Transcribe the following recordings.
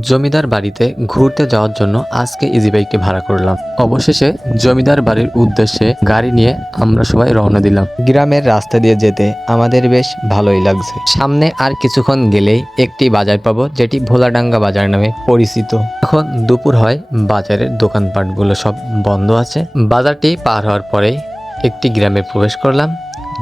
জমিদার বাড়িতে ঘুরতে যাওয়ার জন্য আজকে ইজি বাইকটি ভাড়া করলাম। অবশেষে জমিদার বাড়ির উদ্দেশ্যে গাড়ি নিয়ে আমরা সবাই রওনা দিলাম। গ্রামের রাস্তা দিয়ে যেতে আমাদের বেশ ভালোই লাগছে। সামনে আর কিছুক্ষণ গেলেই একটি বাজার পাবো যেটি ভোলাডাঙ্গা বাজার নামে পরিচিত। এখন দুপুর হয় বাজারের দোকানপাটগুলো সব বন্ধ আছে। বাজারটি পার হওয়ার পরেই একটি গ্রামে প্রবেশ করলাম।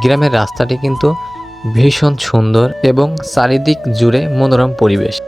গ্রামের রাস্তাটি কিন্তু ভীষণ সুন্দর এবং চারিদিক জুড়ে মনোরম পরিবেশ।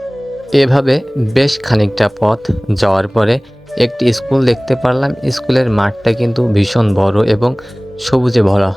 এভাবে বেশ খানিকটা পথ যাওয়ার পরে একটি স্কুল দেখতে পারলাম। স্কুলের মাঠটা কিন্তু ভীষণ বড় এবং সবুজে ভরা।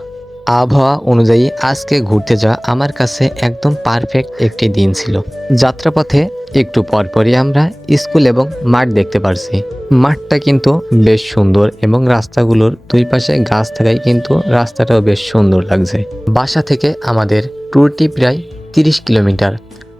আবহাওয়া অনুযায়ী আজকে ঘুরতে যাওয়া আমার কাছে একদম পারফেক্ট একটি দিন ছিল। যাত্রাপথে একটু পরপরই আমরা স্কুল এবং মাঠ দেখতে পারছি। মাঠটা কিন্তু বেশ সুন্দর এবং রাস্তাগুলোর দুই পাশে গাছ থাকায় কিন্তু রাস্তাটাও বেশ সুন্দর লাগছে। বাসা থেকে আমাদের ট্যুরটি প্রায় তিরিশ কিলোমিটার।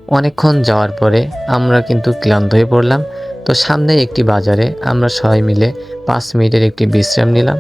অনেকক্ষণ যাওয়ার পরে আমরা কিন্তু ক্লান্ত হয়ে পড়লাম। তো সামনে একটি বাজারে আমরা সবাই মিলে পাঁচ মিনিটের একটি বিশ্রাম নিলাম।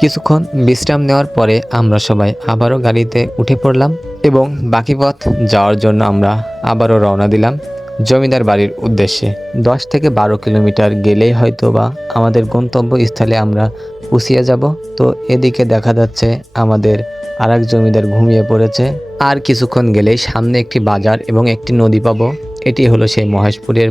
কিছুক্ষণ বিশ্রাম নেওয়ার পরে আমরা সবাই আবারও গাড়িতে উঠে পড়লাম এবং বাকি পথ যাওয়ার জন্য আমরা আবারও রওনা দিলাম জমিদার বাড়ির উদ্দেশ্যে। দশ থেকে বারো কিলোমিটার গেলেই হয়তো বা আমাদের গন্তব্যস্থলে আমরা পুষিয়ে যাব। তো এদিকে দেখা যাচ্ছে আমাদের আর এক জমিদার ঘুমিয়ে পড়েছে। আর কিছুক্ষণ গেলেই সামনে একটি বাজার এবং একটি নদী পাবো। এটি হলো সেই মহেশপুরের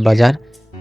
বাজার।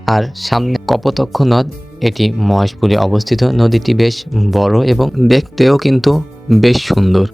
আর সামনে কপোতক্ষ নদ, এটি মহেশপুরে অবস্থিত। নদীটি বেশ বড় এবং দেখতেও কিন্তু বেশ সুন্দর।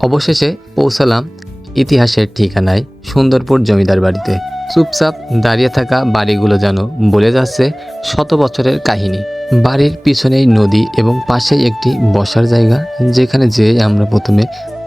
অবশেষে পৌঁছালাম ইতিহাসের ঠিকানায় সুন্দরপুর জমিদার বাড়িতে। চুপচাপ দাঁড়িয়ে থাকা বাড়িগুলো যেন বলে যাচ্ছে শত বছরের কাহিনী। বাড়ির পিছনেই নদী এবং পাশেই একটি বসার জায়গা, যেখানে যেয়ে আমরা প্রথমে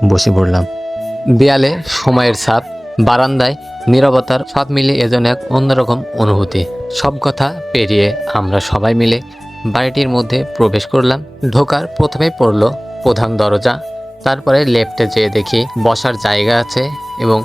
বসে পড়লাম। দেয়ালে সময়ের ছাপ বারান্দায় নীরবতার সব মিলে এজন এক অন্যরকম অনুভূতি। সব কথা পেরিয়ে আমরা সবাই মিলে বাড়িটির মধ্যে প্রবেশ করলাম। ঢোকার প্রথমেই পড়ল প্রধান দরজা, তারপরে লেফটে যেয়ে দেখি বসার জায়গা আছে এবং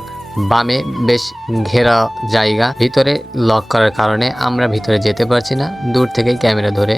বামে বেশ ঘেরা জায়গা, ভিতরে লক করার কারণে আমরা ভিতরে যেতে পারছি না। দূর থেকেই ক্যামেরা ধরে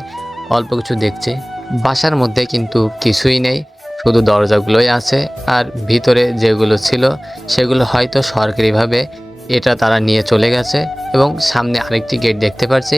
অল্প কিছু দেখছে। বাসার মধ্যে কিন্তু কিছুই নেই, শুধু দরজাগুলোই আছে। আর ভিতরে যেগুলো ছিল, সেগুলো হয়তো সরকারিভাবে এটা তারা নিয়ে চলে গেছে এবং সামনে আরেকটি গেট দেখতে পারছি।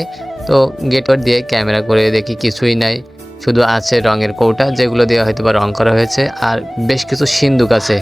তো গেটর দিয়ে ক্যামেরা করে দেখি কিছুই নাই। শুধু আছে রঙের কৌটা, যেগুলো দিয়ে হয়তো বা রং করা হয়েছে। আর বেশ কিছু সিন্দুক আছে,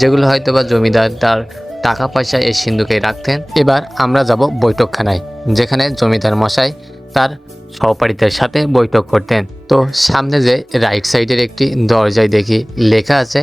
যেগুলো হয়তো বা জমিদার তার টাকা পয়সা এই সিন্ধুকে রাখতেন। এবার আমরা যাব বৈঠকখানায়, যেখানে জমিদার মশাই তার সহপাঠীদের সাথে বৈঠক করতেন। তো সামনে যে রাইট সাইডের একটি দরজায় দেখি লেখা আছে,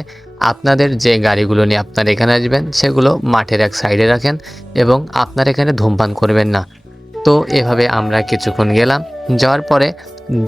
আপনাদের যে গাড়িগুলো নিয়ে আপনারা এখানে আসবেন, সেগুলো মাঠের এক সাইডে রাখেন এবং আপনারা এখানে ধূমপান করবেন না। তো এভাবে আমরা কিছুক্ষণ গেলাম। যাওয়ার পরে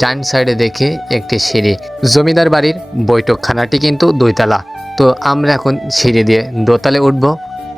ডান সাইডে দেখি একটি সিঁড়ি। জমিদার বাড়ির বৈঠকখানাটি কিন্তু দুইতলা। তো আমরা এখন সিঁড়ি দিয়ে দোতলায় উঠব।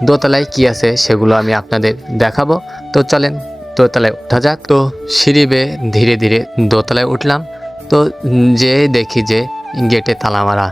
দোতলায় কি আছে সেগুলো আমি আপনাদের দেখাবো। তো চলেন দোতলায় ওঠা যাক। তো সিঁড়ি বেয়ে ধীরে ধীরে দোতলায় উঠলাম। তো যে দেখি যে গেটে তালা মারা।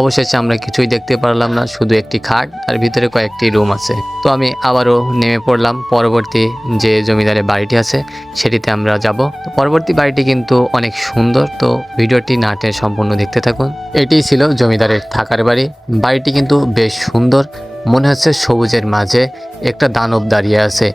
অবশেষে আমরা কিছুই দেখতে পারলাম না, শুধু একটি খাট আর ভিতরে কয়েকটি রুম আছে। তো আমি আবারও নেমে পড়লাম। পরবর্তী যে জমিদারের বাড়িটি আছে, সেটিতে আমরা যাব। তো পরবর্তী বাড়িটি কিন্তু অনেক সুন্দর। তো ভিডিওটি নাটে সম্পূর্ণ দেখতে থাকুন। এটি ছিল জমিদারের থাকার বাড়ি। বাড়িটি কিন্তু বেশ সুন্দর। মনে হচ্ছে সবুজের মাঝে একটা দানব দাঁড়িয়ে আছে।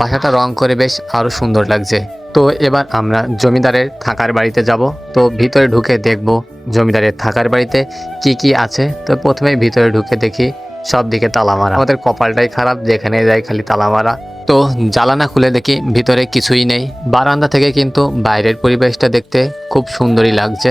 বাসাটা রং করে বেশ আরও সুন্দর লাগছে। তো এবার আমরা জমিদারের থাকার বাড়িতে যাব। তো ভিতরে ঢুকে দেখব জমিদারের থাকার বাড়িতে কি কি আছে। তো প্রথমে ভিতরে ঢুকে দেখি সব দিকে তালা মারা আমাদের কপালটাই খারাপ, যেখানে যাই খালি তালা মারা তো জ্বালানা খুলে দেখি ভিতরে কিছুই নেই। বারান্দা থেকে কিন্তু বাইরের পরিবেশটা দেখতে খুব সুন্দরই লাগছে।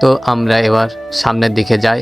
তো আমরা এবার সামনের দিকে যাই।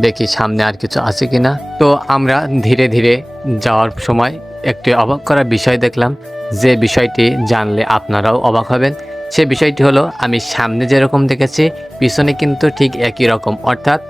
দেখি সামনে আর কিছু আছে কিনা। তো আমরা ধীরে ধীরে যাওয়ার সময় একটি অবাক করা বিষয় দেখলাম। যে বিষয়টি জানলে আপনারাও অবাক হবেন। সে বিষয়টি হলো, আমি সামনে যেরকম দেখেছি, পিছনে কিন্তু ঠিক একই রকম। অর্থাৎ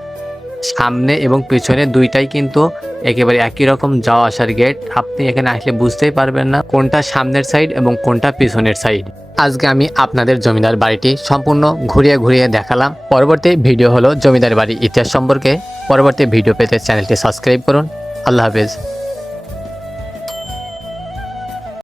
সামনে এবং পিছনে দুইটাই কিন্তু একেবারে একই রকম যাওয়া আসার গেট আপনি এখানে আসলে বুঝতেই পারবেন না কোনটা সামনের সাইড এবং কোনটা পিছনের সাইড আজকে আমি আপনাদের জমিদার বাড়িটি সম্পূর্ণ ঘুরিয়ে ঘুরিয়ে দেখালাম। পরবর্তী ভিডিও হলো জমিদার বাড়ির ইতিহাস সম্পর্কে। পরবর্তী ভিডিও পেতে চ্যানেলটি সাবস্ক্রাইব করুন। আল্লাহ হাফেজ।